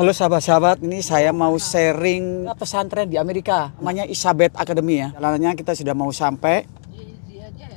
Halo sahabat-sahabat, ini saya mau sharing pesantren di Amerika. Namanya Isabeth Academy ya. Jalanannya kita sudah mau sampai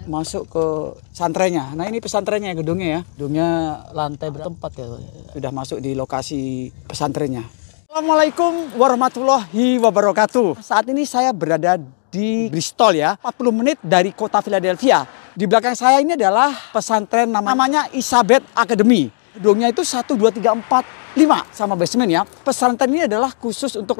masuk ke pesantrennya. Nah ini pesantrennya gedungnya ya. Gedungnya lantai berempat ya. Sudah masuk di lokasi pesantrennya. Assalamualaikum warahmatullahi wabarakatuh. Saat ini saya berada di Bristol ya, 40 menit dari kota Philadelphia. Di belakang saya ini adalah pesantren namanya Isabeth Academy. Gedungnya itu 1, 2, 3, 4, 5 sama basement ya. Pesantren ini adalah khusus untuk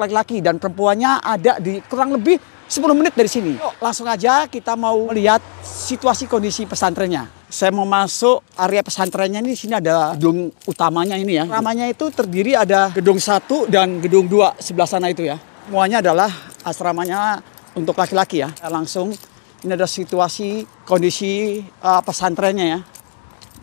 laki-laki dan perempuannya ada di kurang lebih 10 menit dari sini. Yuk, langsung aja kita mau melihat situasi kondisi pesantrennya. Saya mau masuk area pesantrennya ini di sini ada gedung utamanya ini ya. Namanya itu terdiri ada gedung satu dan gedung dua sebelah sana itu ya. Semuanya adalah asramanya untuk laki-laki ya. Langsung ini ada situasi kondisi uh, pesantrennya ya.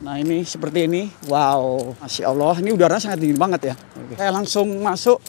Nah ini seperti ini, wow, masya Allah, ini udaranya sangat dingin banget ya. Oke. Saya langsung masuk,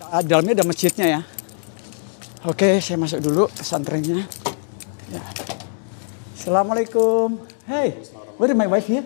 uh, dalamnya ada masjidnya ya. Oke, saya masuk dulu pesantrennya. Ya. Assalamualaikum. Hey, where is my wife here?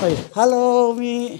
Oh, iya. Halo Mi,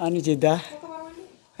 Ani Jeddah.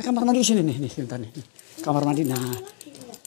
Eh, kamar mandi di sini nih, nih sebentar nih. Kamar mandi, nah,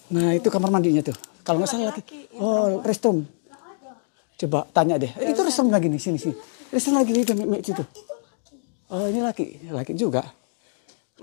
nah itu kamar mandinya tuh. Kalau nggak salah lagi, oh restroom. Coba tanya deh, eh, itu restroom lagi nih, sini sini. Restroom lagi nih, Mi, Mi, situ. Oh ini laki, laki juga.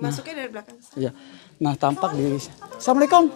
Masuknya dari belakang. Iya. Nah tampak di. Assalamualaikum.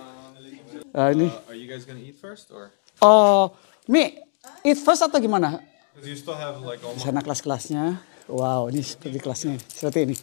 Nah, ini. Are you guys gonna eat first or? Oh, Mi, eat first atau gimana? You still have like Di almost. sana kelas-kelasnya. Wow, ini seperti kelasnya, seperti ini.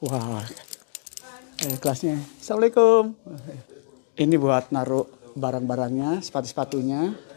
Wow. Eh, kelasnya. Assalamualaikum. Ini buat naruh barang-barangnya, sepatu-sepatunya.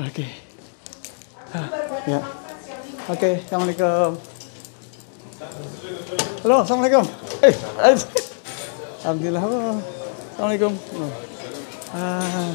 Oke. Ah, ya. Oke, assalamualaikum. Halo, assalamualaikum. Eh, eh. alhamdulillah. Oh. Assalamualaikum. Ah,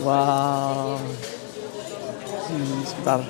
wow. Hmm, sebentar.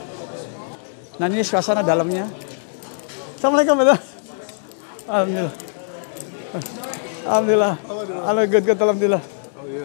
Nah ini suasana dalamnya. Assalamualaikum betul. Alhamdulillah. Alhamdulillah. Halo good good alhamdulillah.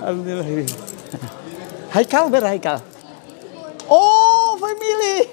Alhamdulillah. Haikal ber Haikal. Oh family.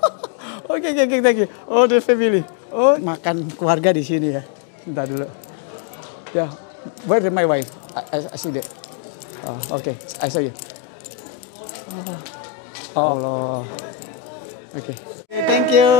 Oke oke oke thank you. Oh the family. Oh makan keluarga di sini ya. Sebentar dulu. Ya, where is my wife? I, I, see that. Oh, okay, I saw you. Oh Allah. Oke. Thank you.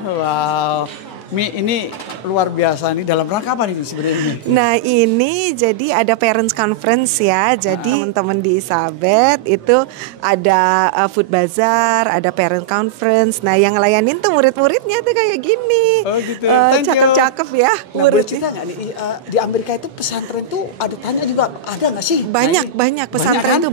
Wow. Mi ini luar biasa nih dalam rangka apa nih sebenarnya ini? Nah ini jadi ada parents conference ya. Jadi teman-teman di Isabeth itu ada uh, food bazaar, ada parent conference. Nah yang ngelayanin tuh murid-muridnya tuh kayak gini. Oh, gitu. Eh, Thank you. Cakep-cakep ya Nah, boleh muridnya. cerita nggak nih uh, di Amerika itu pesantren tuh ada tanya juga ada nggak sih? Banyak Nah, ini- banyak pesantren kan? tuh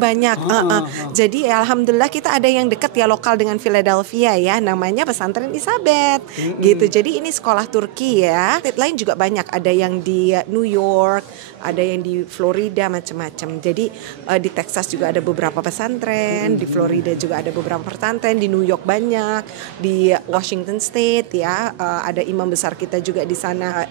banyak. Ah, Uh-uh. ah, ah. Jadi alhamdulillah kita ada yang dekat ya lokal dengan Philadelphia ya, namanya pesantren Isabeth. Gitu. Jadi ini sekolah Turki ya. State lain juga banyak. Ada yang di uh, New York, ada yang di Florida macam-macam. Jadi uh, di Texas juga ada beberapa pesantren, di Florida juga ada beberapa pesantren, di New York banyak, di Washington State ya uh, ada imam besar kita juga di sana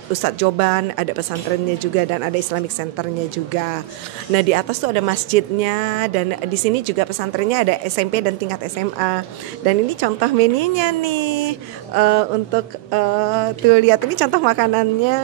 Ustadz Joban, ada pesantrennya juga dan ada Islamic Centernya juga. Nah di atas tuh ada masjidnya dan di sini juga pesantrennya ada SMP dan tingkat SMA. Dan ini contoh menunya nih eh, untuk eh, tuh lihat ini contoh makanannya.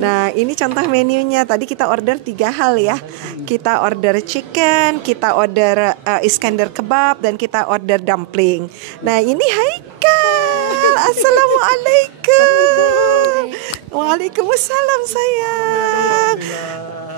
Nah ini contoh menunya. Tadi kita order tiga hal ya. Kita order chicken, kita order eh, Iskandar kebab dan kita order dumpling. Nah ini Haikal. Assalamualaikum. Waalaikumsalam sayang.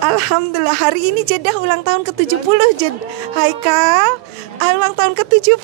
Alhamdulillah hari ini Jeddah ulang tahun ke-70 Jed Haikal ah, ulang tahun ke-70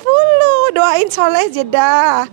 doain soleh Jeddah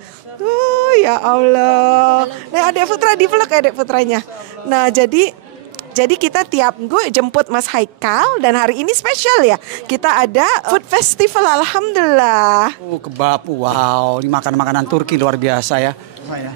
Oh ya Allah Nah adek Putra dipeluk adek putranya Nah jadi jadi kita tiap minggu jemput Mas Haikal dan hari ini spesial ya. Kita ada food festival alhamdulillah. Oh kebab, wow, ini makanan-makanan Turki luar biasa ya.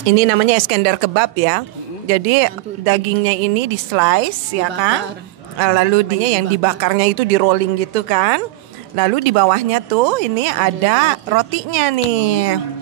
Ini namanya Iskandar kebab ya. Jadi dagingnya ini di slice ya kan. Lalu dinya yang dibakarnya itu di rolling gitu kan. Lalu di bawahnya tuh ini ada rotinya nih.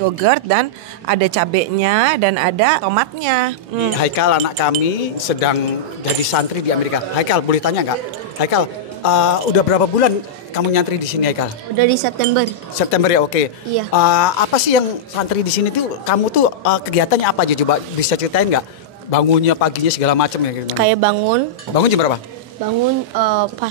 Yogurt dan ada cabenya dan ada tomatnya. Hmm. Haikal anak kami sedang jadi santri di Amerika. Haikal boleh tanya nggak? Haikal uh, udah berapa bulan kamu nyantri di sini Haikal? Dari September. September ya oke. Iya. Eh, apa sih yang santri di sini tuh kamu tuh eh, kegiatannya apa aja coba bisa ceritain nggak? Bangunnya paginya segala macam ya gimana? Kayak bangun, Bangun jam berapa? bangun eh, pas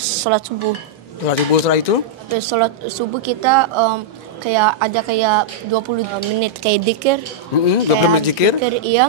sholat subuh. Setelah subuh setelah itu? Pas sholat subuh kita em, kayak ada kayak 20 menit kayak dikir. Mm-mm, 20 Kayak menit zikir. iya.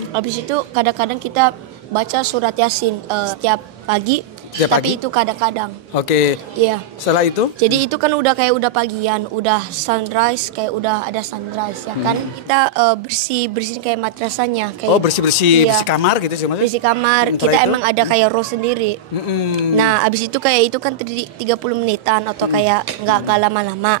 Habis itu kadang-kadang kita baca surat Yasin eh, setiap pagi. Setiap tapi pagi? itu kadang-kadang. Oke. Iya. Setelah itu? Jadi itu kan udah kayak udah pagian, udah sunrise, kayak udah ada sunrise ya kan. Kita eh, bersih bersihin kayak madrasahnya, kayak Hmm. Oh bersih bersih Iya. bersih kamar gitu sih maksudnya? bersih kamar. Setelah Kita itu? emang ada kayak row sendiri. Mm-mm. Nah, abis itu kayak itu kan tadi 30 menitan atau kayak nggak nggak lama-lama.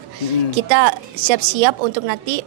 Kita siap-siap untuk nanti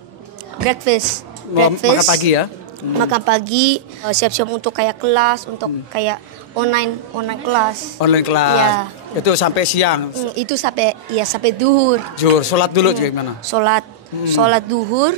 breakfast. Breakfast. makan pagi ya? Makan pagi, eh, siap-siap untuk kayak kelas, untuk kayak online online kelas. Online kelas. Iya. Itu sampai siang. Hmm, itu sampai ya sampai duhur. Zuhur, sholat dulu juga gimana? Sholat, sholat duhur.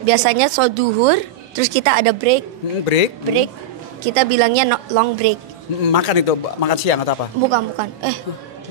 Biasanya sholat duhur, terus kita ada break, Mm, break. break. Kita bilangnya long break. Mm, Makan itu makan siang atau apa? Bukan, bukan. Eh,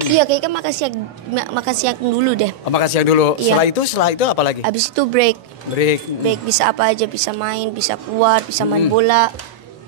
iya kayaknya makan siang, ma- makan siang dulu deh. Oh, makan siang dulu. Iya. Setelah itu setelah itu apa lagi? Abis itu break. Break. Break bisa apa aja, bisa main, bisa keluar, bisa main bola.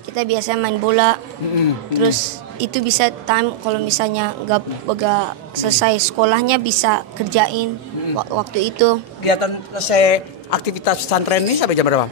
Kita biasanya main bola. Mm-mm. Terus itu bisa time kalau misalnya nggak nggak selesai sekolahnya bisa kerjain wak- waktu itu Kegiatan selesai aktivitas pesantren ini sampai jam berapa?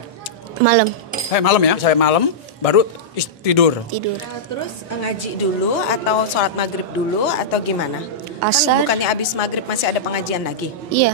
malam Sampai malam ya? Sampai malam baru is- tidur. tidur. Terus eh, ngaji dulu atau sholat maghrib dulu atau gimana? Asar. Kan bukannya abis maghrib masih ada pengajian lagi? Iya.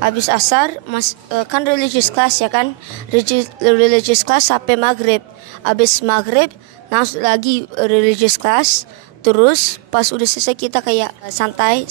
Habis asar mas eh, kan religious class ya kan? Religious, religious class sampai maghrib. Habis maghrib langsung lagi religious class. Terus pas udah selesai kita kayak santai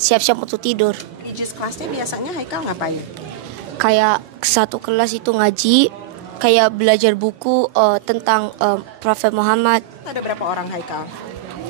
siap-siap untuk tidur. Religious classnya biasanya Haikal ngapain? Kayak satu kelas itu ngaji, kayak belajar buku eh, tentang eh, Prophet Muhammad. Ada berapa orang Haikal?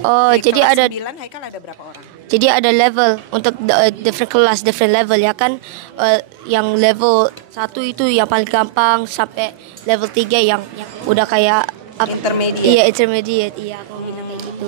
Oh, Di jadi ada 9 Haikal ada berapa orang? Jadi ada level untuk uh, different kelas, different level ya kan. Uh, yang level satu itu yang paling gampang sampai level 3 yang, yang udah kayak up- Intermediate. Iya, intermediate. Iya, aku bilang kayak gitu.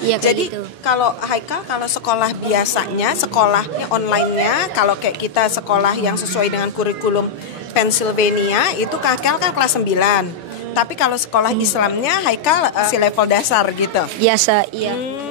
Iya, kayak Jadi gitu. kalau Haikal kalau sekolah biasanya sekolahnya online-nya kalau kayak kita sekolah yang sesuai dengan kurikulum Pennsylvania itu Haikal kan kelas 9. Tapi kalau sekolah Islamnya Haikal eh, si level dasar gitu. Biasa, iya. Hmm,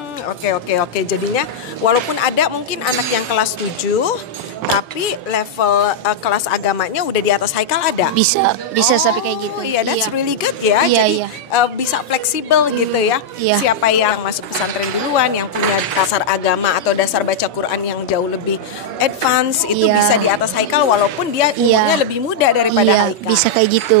oke oke oke. Jadinya walaupun ada mungkin anak yang kelas 7 tapi level eh, kelas agamanya udah di atas Haikal ada. Bisa, bisa sampai kayak gitu. Oh, Iya, that's Iya. really good ya. Iya, Jadi iya. uh, bisa fleksibel gitu ya. Iya. Siapa yang masuk pesantren duluan, yang punya dasar agama atau dasar baca Quran yang jauh lebih advance itu Iya. bisa di atas Haikal walaupun dia Iya. umurnya lebih muda daripada Iya, Haikal. bisa kayak gitu.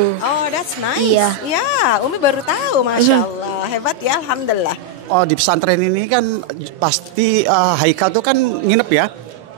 Oh, that's nice. Iya. Ya, Umi baru tahu, masya Allah, hebat ya, alhamdulillah. Oh di pesantren ini kan pasti eh, Haikal tuh kan nginep ya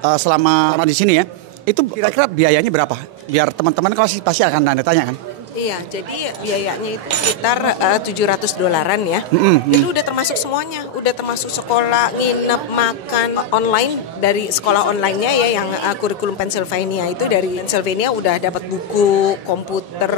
eh, selama di sini ya. Itu kira-kira biayanya berapa? Biar teman-teman kalau pasti akan anda tanya kan. Iya, jadi biayanya itu sekitar eh, 700 dolaran ya. Itu udah termasuk semuanya, udah termasuk sekolah, nginep, makan online dari sekolah online-nya ya yang eh, kurikulum Pennsylvania itu dari Pennsylvania udah dapat buku, komputer,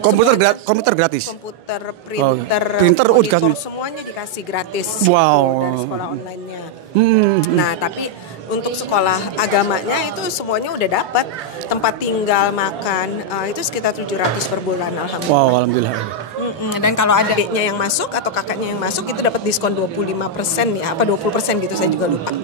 Komputer gra- komputer gratis. komputer, printer, printer, oh, monitor, dikasih. semuanya dikasih gratis Wow. dari sekolah online-nya. Hmm. Nah, tapi untuk sekolah agamanya itu semuanya udah dapat tempat tinggal, makan, eh, itu sekitar 700 per bulan alhamdulillah. Wow alhamdulillah. Mm-mm. Dan kalau ada adiknya yang masuk atau kakaknya yang masuk itu dapat diskon 25% ya, apa 20% gitu saya juga lupa.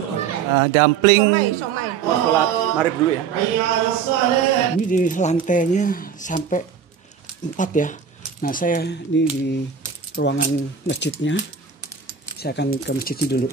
Eh, dumpling. Somai, somai. Sholat marib dulu ya. Ini di lantainya sampai empat ya. Nah saya ini di ruangan masjidnya. Saya akan ke masjidnya dulu.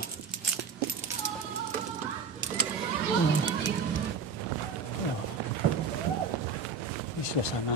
Ini suasana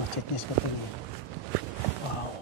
masjidnya seperti ini. Wow.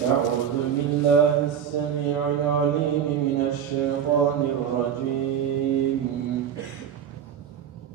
أعوذ بالله السميع العليم من الشيطان الرجيم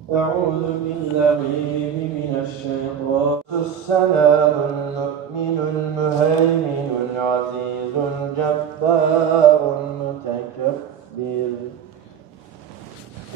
أعوذ بالله من الشيطان السلام المؤمن المهيمن العزيز الجبار المتكبر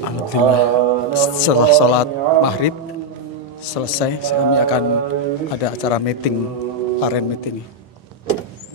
Alhamdulillah. Setelah sholat maghrib selesai, kami akan ada acara meeting, paren meeting.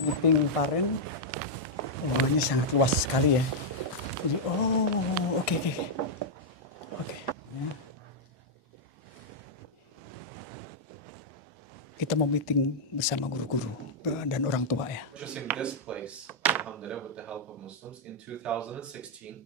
Meeting paren, ruangannya sangat luas sekali ya. Jadi, oh, oke oke oke. Oke. Ya. Kita mau meeting bersama guru-guru dan orang tua ya. This place, Alhamdulillah, with the help of Muslims in 2016.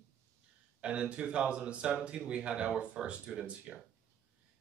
And in 2017, we had our first students here.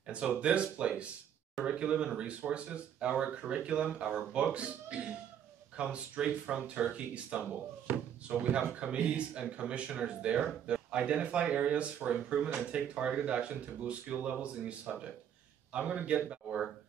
And so this place, curriculum and resources, our curriculum, our books, come straight from Turkey, Istanbul. So we have committees and commissioners there that identify areas for improvement and take targeted action to boost skill levels in each subject. I'm going to get our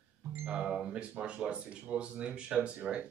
uh, mixed martial arts teacher. What was his name? Shamsi, right?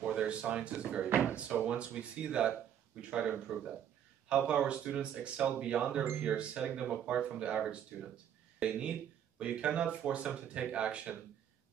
Or their science is very bad. So once we see that, we try to improve that. Help our students excel beyond their peers, setting them apart from the average student. They need, but you cannot force them to take action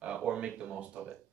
uh, or make the most of it.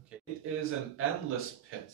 Okay. It is an endless pit.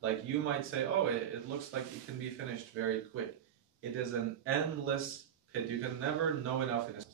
Like you might say, oh, it, it looks like it can be finished very quick. It is an endless pit. You can never know enough in this.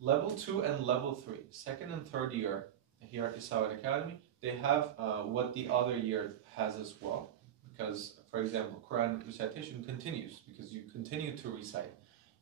Level two and level three, second and third year here at Isawat Academy, they have uh, what the other year has as well. Because, for example, Quran recitation continues because you continue to recite.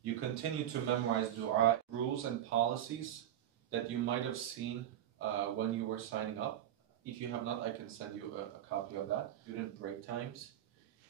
You continue to memorize dua rules and policies that you might have seen uh, when you were signing up. If you have not, I can send you a, a copy of that. Student break times,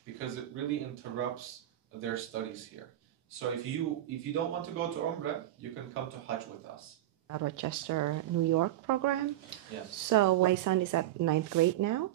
because it really interrupts their studies here. So if you if you don't want to go to Umrah, you can come to Hajj with us. Rochester, New York program. Yes. So my son is at ninth grade now,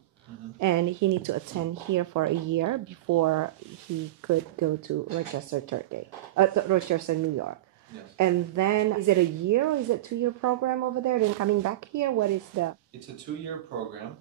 and he need to attend here for a year before he could go to Rochester, Turkey, uh, Rochester, New York. Yes. And then is it a year or is it two year program over there? Then coming back here, what is the? It's a two-year program,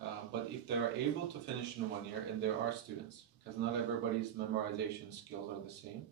uh, but if they are able to finish in one year, and there are students, because not everybody's memorization skills are the same,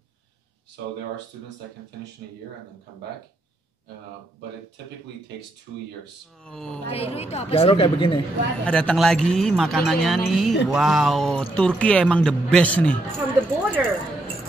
so there are students that can finish in a year and then come back, uh, but it typically takes two years. Jaro kayak begini. Datang lagi makanannya nih. Wow, Turki emang the best nih. From the border.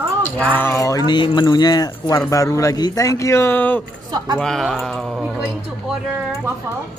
Oh, Wow, ini menunya keluar baru lagi. Thank you. So Wow. we're going to order waffle,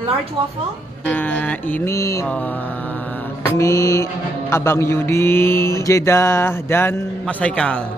large waffle. Nah, ini uh, ini Abang Yudi, Jeddah dan Mas Haikal.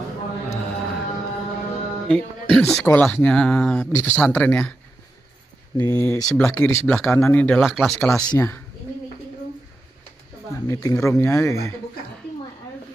Ini sekolahnya di pesantren ya. Di sebelah kiri, sebelah kanan ini adalah kelas-kelasnya. Nah, meeting roomnya ya.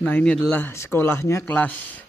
Nah ini adalah sekolahnya kelas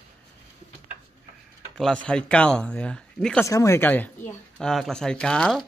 kelas Haikal ya. Ini kelas kamu Haikal ya? Iya. Ah, kelas Haikal.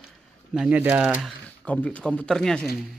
Nah ini ada komputer komputernya sini.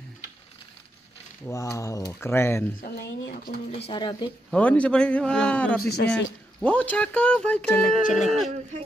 Wow keren. Sama ini aku nulis Arabik. Oh ini seperti wah masih. Wow cakep Haikal. Jelek-jelek.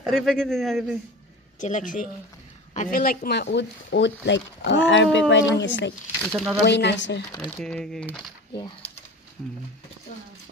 Arifah gitu Arifah. Jelek sih. I feel like my old old like uh, Arabic writing is like way ya. nicer. Oke oke. Yeah.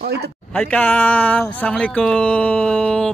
Oh itu Haikal, assalamualaikum.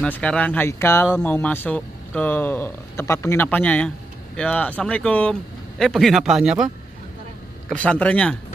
Nah sekarang Haikal mau masuk ke tempat penginapannya ya. Ya, assalamualaikum. Eh penginapannya apa? Ke pesantrennya.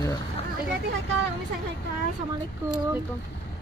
Ya. Hati-hati Haikal, misalnya Haikal. Assalamualaikum.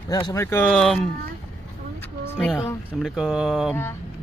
Ya, assalamualaikum. Assalamualaikum. Ya, assalamualaikum.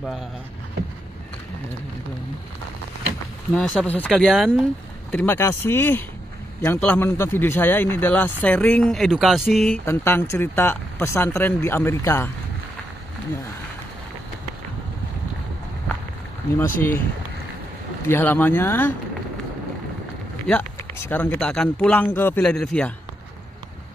Bah. Ya, assalamualaikum. Nah, sahabat-sahabat sekalian, terima kasih yang telah menonton video saya. Ini adalah sharing edukasi tentang cerita pesantren di Amerika. Ya. Ini masih di halamannya. Ya, sekarang kita akan pulang ke Philadelphia.